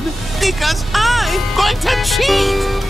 win because I'm going to cheat!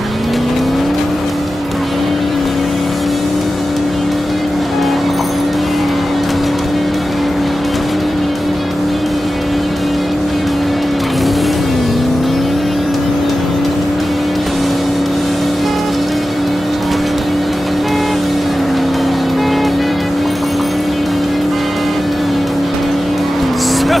So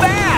fast!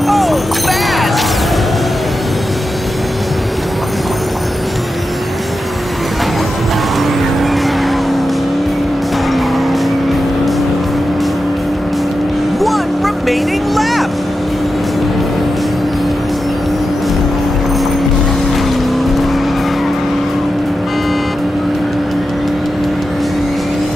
So fast! One remaining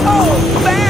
Oh, man!